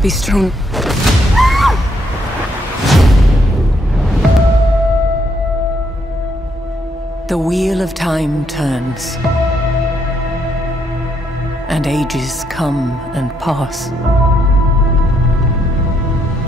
Be strong. The wheel of time turns. And ages come and pass.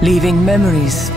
Leaving memories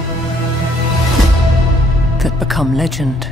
that become legend.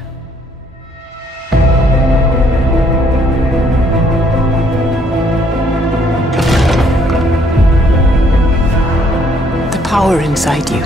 Power inside you.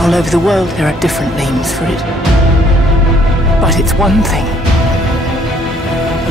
All over the world, there are different names for it. But it's one thing.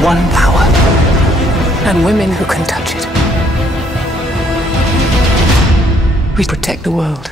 One power. And women who can touch it. We protect the world.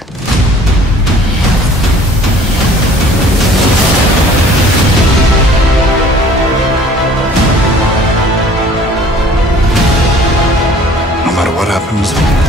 No matter what happens,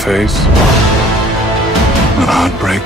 face, what heartbreak,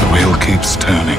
the wheel keeps turning.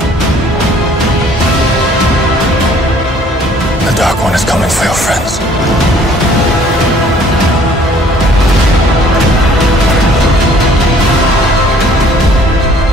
The Dark One is coming for your friends.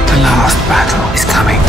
The last battle is coming.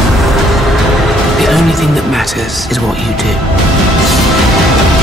The only thing that matters is what you do.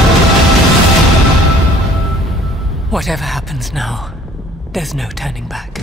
Whatever happens now, there's no turning back.